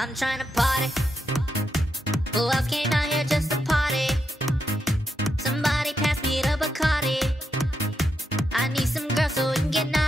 I'm trying to party. Who else came out here just to party? Somebody pass me the Bacardi. I need some girls so we can get naughty.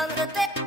I'm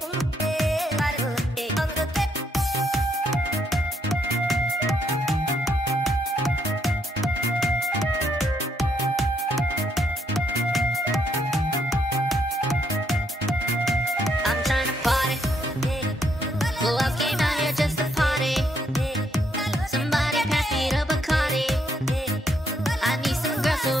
I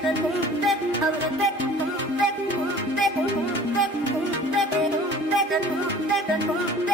Thank you.